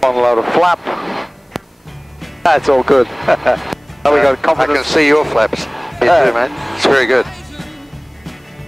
One load of flap. That's all good. now we got confidence. I can see your flaps. You Yeah. do, man. It's very good.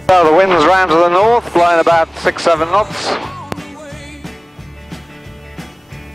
So the wind's round to the north, blowing about six, seven knots.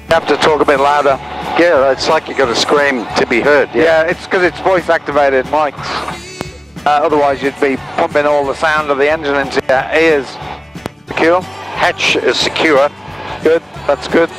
You have to talk a bit louder. Yeah, it's like you've got to scream to be heard. Yeah, it's because it's voice activated mics. Uh, otherwise you'd be pumping all the sound of the engine into your ears. Secure? Hatch is secure. Good, that's good.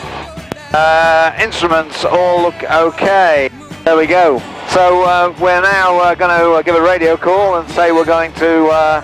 Uh, instruments all look okay. There we go. So uh, we're now uh, going to uh, give a radio call and say we're going to, uh,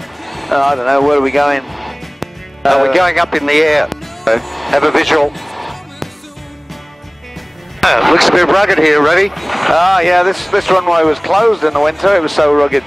uh, I don't know, where are we going? Uh, we're going up in the air. Have a visual. Uh, looks a bit rugged here. Ready? Ah, yeah, this, this runway was closed in the winter. It was so rugged.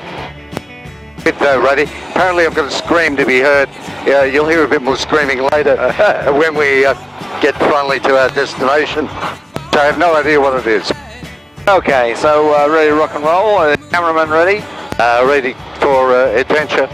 Bit though, ready? Apparently I've got a scream to be heard. Yeah, you'll hear a bit more screaming later when we uh, get finally to our destination. So I have no idea what it is. Okay, so uh, ready to rock and roll. Uh, cameraman ready? Uh, ready for uh, adventure.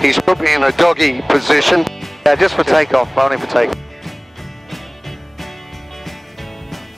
He's put me in a doggy position. Yeah, just for takeoff, only for takeoff.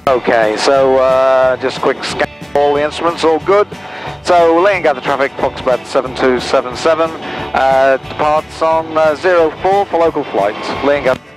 Okay, so uh, just quick scan all the instruments, all good. So Leongatha traffic, Foxbat 7277, uh, departs on uh, 04 for local flights. Leongatha.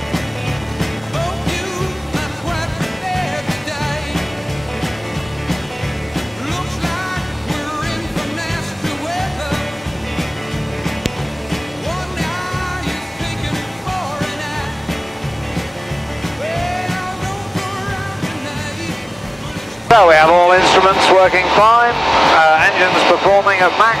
Working fine, uh, engines performing at max,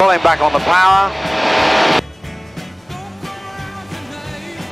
pulling back on the power.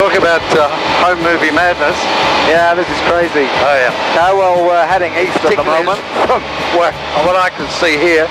Talk about uh, home movie madness. Yeah, this is crazy. Oh yeah. Uh, well, we're heading east at the moment. From what, I can see here,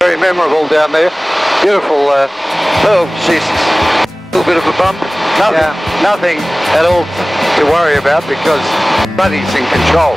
very memorable down there. Beautiful. Uh, oh, she's a little bit of a bump. Nothing, Yeah. nothing at all to worry about because Buddy's in control.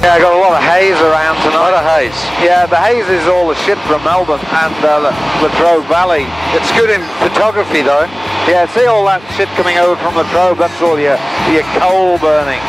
Yeah, I got a lot of haze around tonight. A lot of haze. Yeah, the haze is all the shit from Melbourne and uh, Latrobe Valley. It's good in photography though. Yeah, see all that shit coming over from Latrobe, that's all your, your coal burning.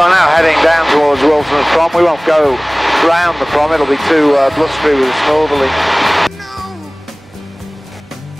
We're now heading down towards Wilson's Prom. We won't go round the prom, it'll be too uh, blustery with us northerly.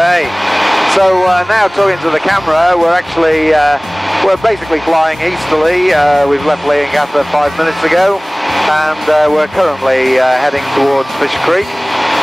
Hey, so uh, now talking to the camera, we're actually, uh, we're basically flying easterly. Uh, we've left Leongatha five minutes ago, and uh, we're currently uh, heading towards Fish Creek.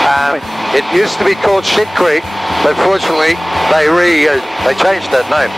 Um, It used to be called Shit Creek, but fortunately they re uh, they changed that name.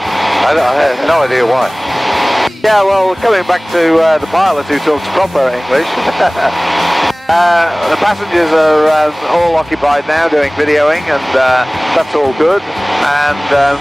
I, I have no idea why. yeah, well, coming back to uh, the pilot who talks proper English. Uh, the passengers are um, all occupied now doing videoing and uh, that's all good and um,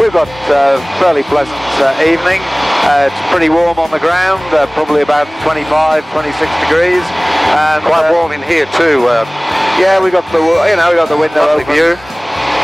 we've got a fairly pleasant uh, evening uh, it's pretty warm on the ground uh, probably about 25 26 degrees and Quite uh, warm in here too. Uh, yeah we got the you know we got the window open view.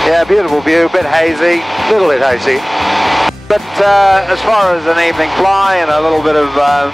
yeah beautiful view a bit hazy little bit hazy. but uh, as far as an evening fly and a little bit of um,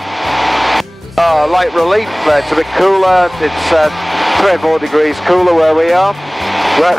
uh, light relief, uh, it's a bit cooler. It's uh, three or four degrees cooler where we are.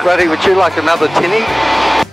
Buddy, would you like another tinny?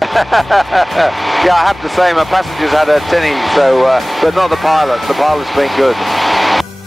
Yeah, I have to say my passengers had a tinny, so uh, but not the pilot. The pilot's been good.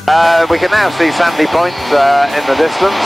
Uh, we can now see Sandy Point uh, in the distance,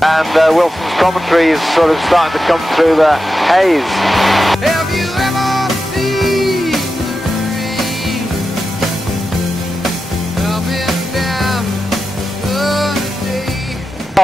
and uh, Wilson's promontory is sort of starting to come through the haze.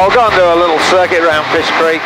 I'll go and do a little circuit round Fish Creek.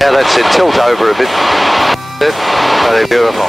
Yeah, that's it. Tilt over a bit. Oh, they're beautiful. I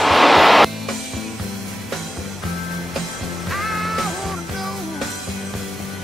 wanna know,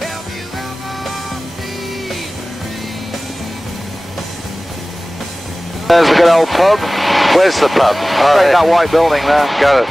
have you ever seen the rain? There's the good old pub. Where's the pub? Oh, Right, that white building there. Got it.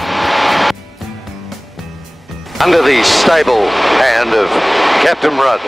Under the stable hand of Captain Rudd.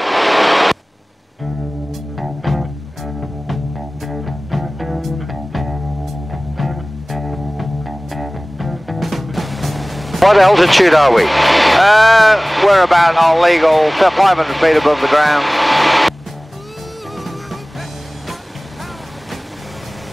What altitude are we? Uh, we're about our legal 500 feet above the ground.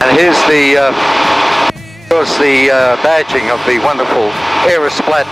And here's the, uh, here's the uh, badging of the wonderful Aerosplat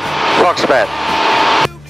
Foxbat.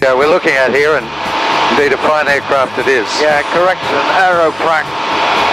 Yeah, we're looking at here and indeed a fine aircraft it is. Yeah, correction, Aeroprakt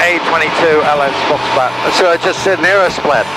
A22 LS Foxbat. So I just said an Aerosplat.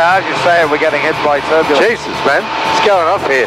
As you say, we're getting hit by turbulence. Jesus, man, it's going off here.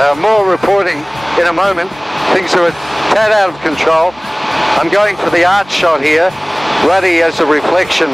Uh, more reporting in a moment. Things are a tad out of control. I'm going for the art shot here. Ruddy as a reflection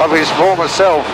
of his former self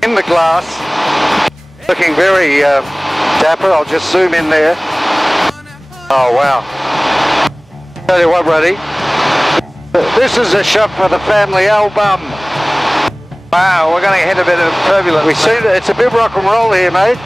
in the glass. Looking very uh, dapper. I'll just zoom in there. Oh, wow. Tell you what, Ruddy. This is a shot for the family album. Wow, we're going to hit a bit of turbulence. We see that it's a bit rock and roll here, mate.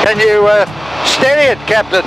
Can you uh, steady it, Captain?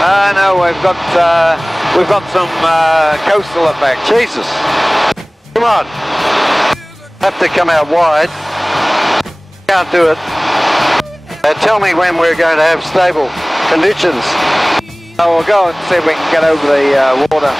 Uh, no, we've got uh, we've got some uh, coastal effect. Jesus. Come on. Have to come out wide. Can't do it. Uh, tell me when we're going to have stable conditions. Oh, we'll go and see if we can get over the uh, water.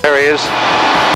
There he is.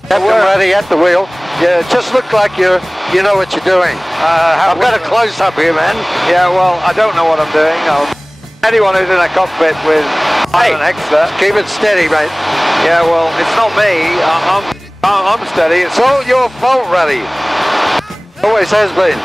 Captain? Ruddy at the wheel. Yeah, just look like you you know what you're doing. Uh, I've got a close up here, man. Yeah, well, I don't know what I'm doing. I'll, anyone who's in a cockpit with Hey. an extra. Keep it steady, mate. Yeah, well, it's not me. I'm I'm I'm steady. It's It's all your fault, Ruddy. Always has been.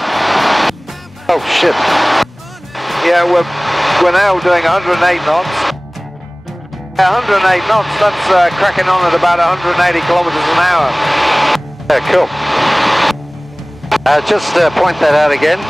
Oh shit. yeah, we're we're now doing 108 knots. 108 knots. That's uh, cracking on at about 180 kilometers an hour. Yeah, cool. Uh, just uh, point that out again.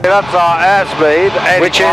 That's our airspeed, 85, Which is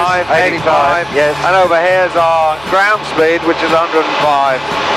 85, yes. And over here's our ground speed, which is 105.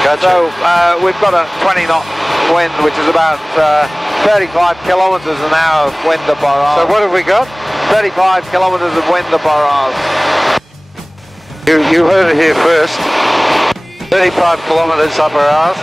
Gotcha. So uh, we've got a 20 knot wind, which is about uh, 35 kilometers an hour of wind up our So what have we got? 35 kilometers of wind up our arse. You, you heard it here first. 35 kilometres up our arse.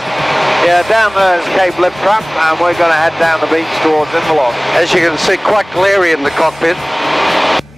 Yeah, down there is Cape Lip and we're going to head down the beach towards Inverloch. As you can see, quite glary in the cockpit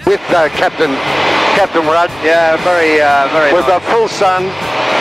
with uh, Captain Captain Rudd. Yeah, very, uh, very We've nice. got full sun.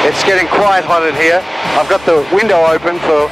It's getting quite hot in here. I've got the window open for,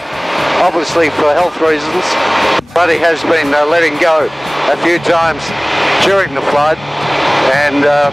obviously, for health reasons. Buddy has been uh, letting go a few times during the flight, and uh,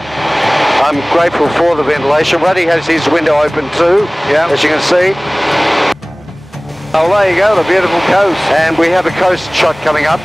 I'm grateful for the ventilation. Ruddy has his window open too, Yeah. as you can see. Oh, there you go, the beautiful coast. And we have a coast shot coming up.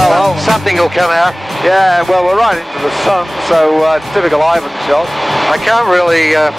Oh, well, Something will come out. yeah, well, we're right into the sun, so uh, it's typical Ivan shot. I can't really, uh,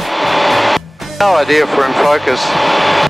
no idea if we're in focus.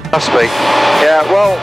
Must be. Yeah, well,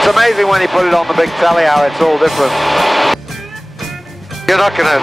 it's amazing when you put it on the big telly how it's all different. You're not going to,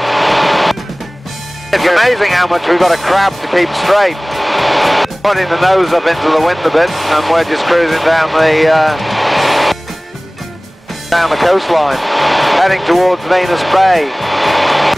It's amazing how much we've got a crab to keep straight. Putting the nose up into the wind a bit, and we're just cruising down the uh, down the coastline, heading towards Venus Bay.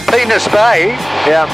Venus Bay. Yeah,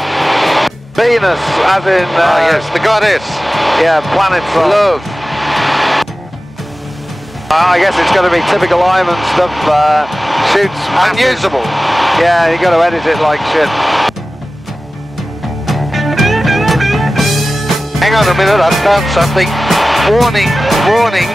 Venus, as in uh, Ah, yes, the goddess. yeah, planets. on- Love. Uh, I guess it's going to be typical Ivan stuff. Uh, shoots Unusable. Yeah, you got to edit it like shit. Hang on a minute, I've found something. Warning, warning.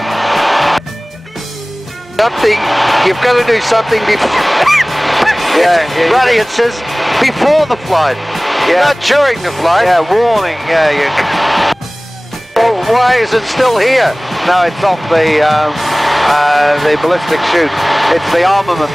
Something, you've got to do something before. Yeah, yeah, Buddy, it says before the flight. Yeah. Not during the flight. Yeah, warning. Yeah, you. Well, why is it still here? No, it's off the um, uh, the ballistic chute. It's the armament.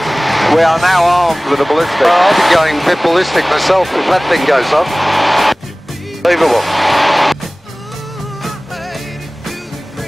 We are now armed with a ballistic. Oh, I'll be going a bit ballistic myself if that thing goes off. Unbelievable.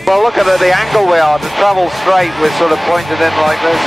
Well, look at the, the angle we are. To travel straight, we're sort of pointed in like this.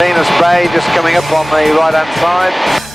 Venus Bay just coming up on the right-hand side.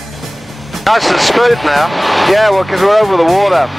Nice and smooth now. Yeah, well, because we're over the water.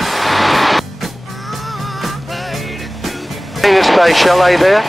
Venus Bay Chalet there.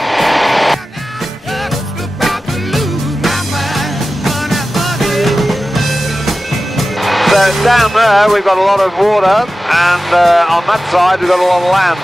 So down there, we've got a lot of water, and uh, on that side, we've got a lot of land.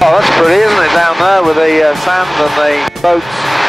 Oh, that's pretty, isn't it, down there with the uh, sand and the boats.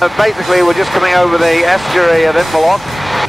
And basically, we're just coming over the estuary of Inverloch.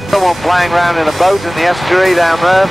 Someone playing around in a boat in the estuary down there.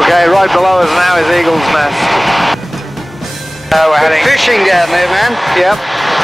Okay, right below us now is Eagle's Nest. Uh, we're heading. Fishing down there, man. Yep.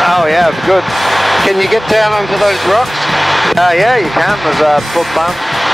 Oh yeah, good. Can you get down onto those rocks? Uh, yeah, you can. There's a foot footpath.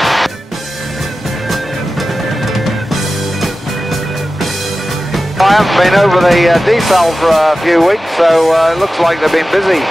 I haven't been over the uh, desal for a few weeks, so uh, it looks like they've been busy.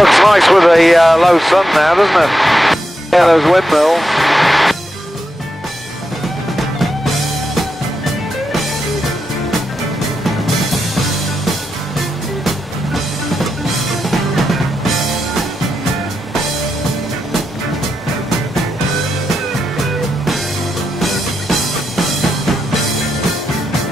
Looks nice with the uh, low sun now, doesn't it? Yeah, those windmills.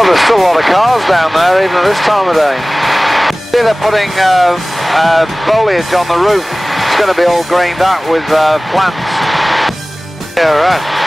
Oh, there's still a lot of cars down there, even at this time of day. See, they're putting uh, uh, foliage on the roof. It's going to be all greened out with uh, plants. Yeah, right.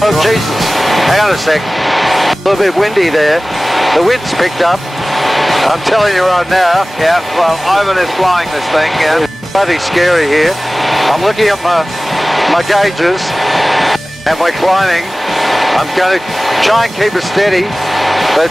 Oh, Jesus. Hang on a sec. A little bit windy there. The wind's picked up. I'm telling you right now. Yeah, well, Ivan is flying this thing, yeah. It's bloody scary here. I'm looking at my, my gauges and we're climbing. I'm going to try and keep it steady, but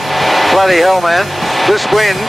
bloody hell, man. This wind,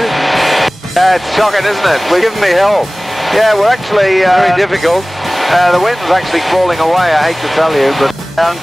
Uh, it's shocking, isn't it? we're giving me hell. Yeah, we're actually... Very Uh, difficult. uh, the wind's actually falling away, I hate to tell you, but... Down,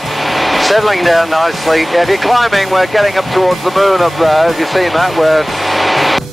settling down nicely. If you're climbing, we're getting up towards the moon up there. Have you seen that? We're...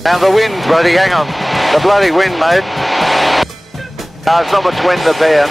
Now the wind, bloody, hang on. The bloody wind, mate. Uh, there's not much wind up here.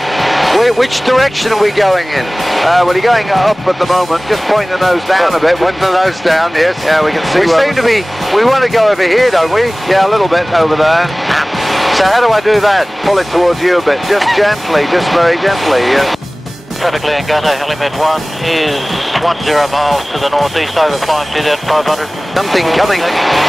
Wh- which direction are we going in? Uh, well, you're going up at the moment. Just point the nose down a bit. Point the nose down, yes. Yeah, we can see We seem to be, we want to go over here, don't we? Yeah, a little bit over there. So how do I do that? Pull it towards you a bit. Just gently, just very gently. Yeah. Traffic Leongatha, Helimed 1 is 10 miles to the northeast, over flying 2500. Something coming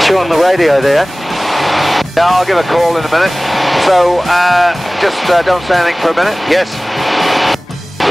through on the radio there. Yeah, I'll give a call in a minute. So, uh, just uh, don't say anything for a minute. Yes.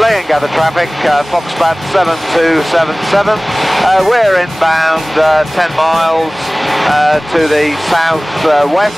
Leongatha traffic, uh, Foxbat 7277. Uh, we're inbound uh, 10 miles uh, to the southwest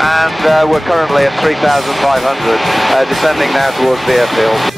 and uh, we're currently at 3,500, uh, descending now towards the airfield.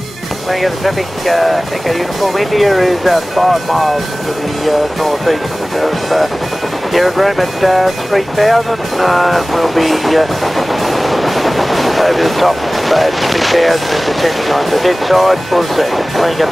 The traffic, uh, Echo Uniform India is uh, five miles to the uh, northeast of uh, the aerodrome at uh, 3,000. Uh, we'll be uh, over the top at 2,000 and descending on the dead side for the second. Traffic.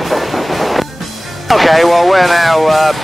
Okay, well we're now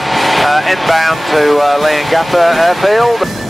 inbound to uh, Leongatha Airfield.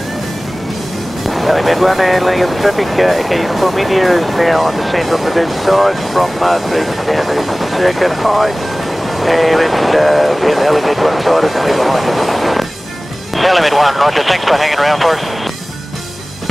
Helimed 1 handling of the traffic, uh, Echo Uniform India is now on the centre on the dead side from uh, 3 down to circuit high. And uh, we have Helimed 1 side and then we're behind it. Helimed 1, roger, thanks for hanging around for us.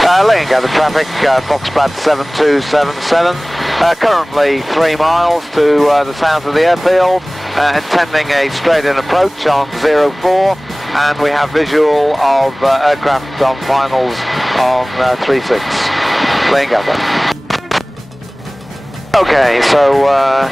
Uh, the traffic, uh, Foxbat 7277. Uh, currently three miles to uh, the south of the airfield, uh, intending a straight-in approach on 04, and we have visual of uh, aircraft on finals on uh, 36. Leongatha. Okay, so uh,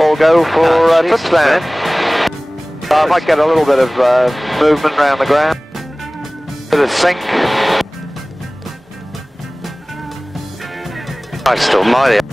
all go for uh, Jesus, touchdown. I might get a little bit of uh, movement around the ground. Bit of sink. Christ almighty.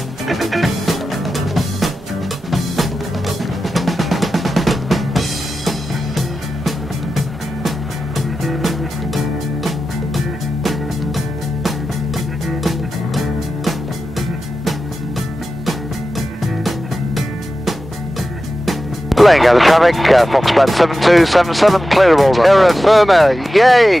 Leongatha traffic, uh, Foxbat 7277, clear of all the... Terra firma, yay!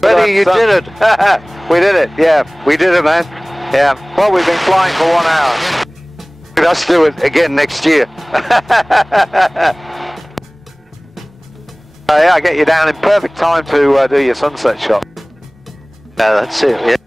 Buddy, you uh, did it. we did it, yeah, We did it, man. yeah. Well, we've been flying for one hour. Let's do it again next year. Uh, yeah, I get you down in perfect time to uh, do your sunset shot. No, that's it. Yeah.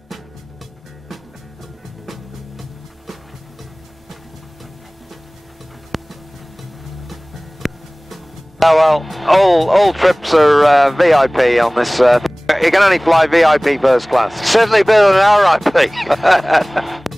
Oh well, all all trips are uh, VIP on this. Uh, you can only fly VIP first class. Certainly better than RIP.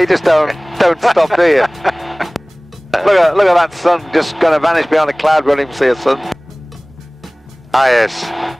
You just don't don't stop, do you? Look at look at that sun just going to vanish behind a cloud. Won't even see a sun. ah, yes.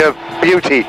Your beauty.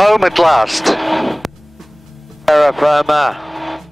Home at last. Terra firma.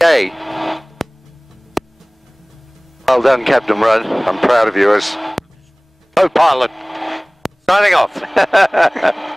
Yay. Well done, Captain Rudd. I'm proud of you as co-pilot. Signing off.